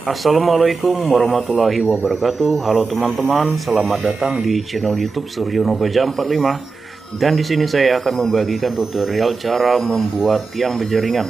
Assalamualaikum warahmatullahi wabarakatuh. Halo teman-teman, selamat datang di channel YouTube Suryono Baja 45. Dan di sini saya akan membagikan tutorial cara membuat tiang berjaringan.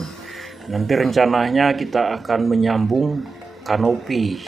Nanti rencananya kita akan menyambung kanopi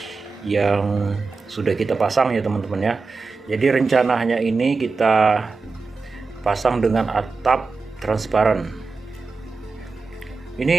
yang sudah kita pasang ya teman-teman ya. Jadi rencananya ini kita pasang dengan atap transparan. Ini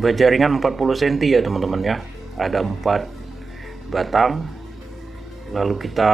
berjaringan 40 cm ya teman-teman ya ada empat batang lalu kita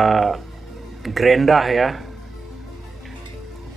grendah ya.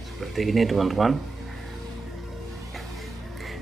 Seperti ini teman-teman.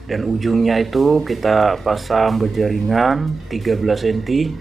Dan ujungnya itu kita pasang berjaringan 13 cm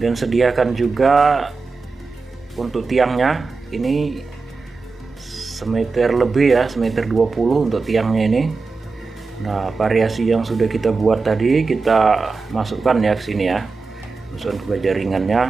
dan sediakan juga untuk tiangnya. Ini semeter lebih ya semeter 20 untuk tiangnya ini Nah, variasi yang sudah kita buat tadi kita masukkan ya ke sini ya. Masukkan ke baja ringannya.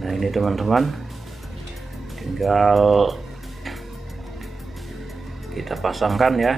Nah, ini teman-teman. Tinggal kita pasangkan ya.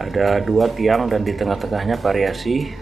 Ada dua tiang dan di tengah-tengahnya variasi.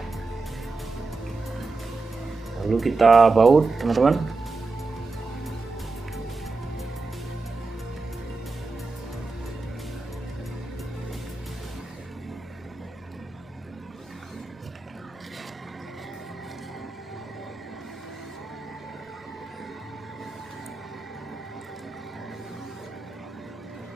Lalu kita baut, teman-teman.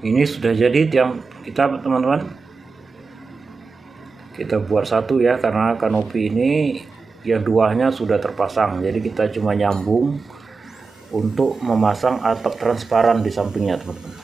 Ini sudah jadi tiang kita teman-teman. Kita buat satu ya karena kanopi ini yang duanya sudah terpasang. Jadi kita cuma nyambung untuk memasang atap transparan di sampingnya teman-teman.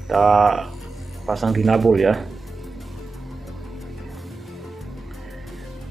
Kita pasang dinabul ya.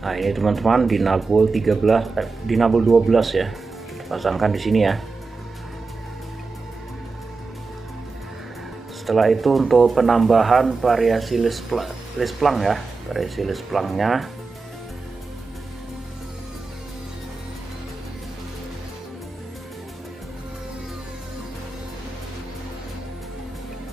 Nah ini teman-teman dinabul 13 eh, dinabul 12 ya. Kita pasangkan di sini ya setelah itu untuk penambahan variasi list, list plang ya variasi list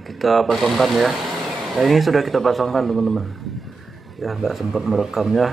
kita pasangkan ya. Nah ini sudah kita pasangkan teman-teman. Ya nggak sempat merekamnya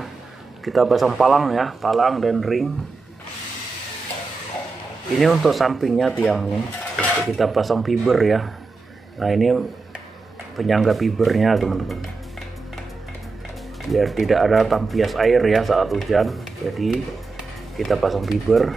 kita pasang palang ya palang dan ring. Ini untuk sampingnya tiangnya kita pasang fiber ya. Nah ini penyangga fibernya teman-teman. Biar tidak ada tampias air ya saat hujan. Jadi kita pasang fiber.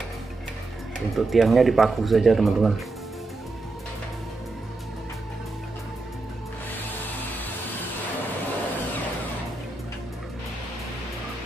Untuk tiangnya dipaku saja teman-teman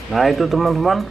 nah itu teman-teman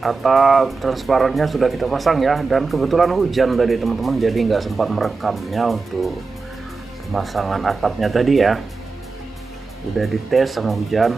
atap transparannya sudah kita pasang ya. Dan kebetulan hujan tadi teman-teman jadi nggak sempat merekamnya untuk pemasangan atapnya tadi ya. Udah dites sama hujan.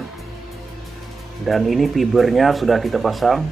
Dan ini fibernya sudah kita pasang.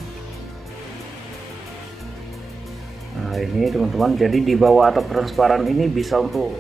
Nah ini teman-teman jadi di bawah atap transparan ini bisa untuk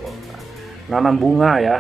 nanam bunga ya.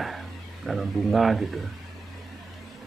Nanam bunga gitu.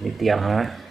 Ini tiangnya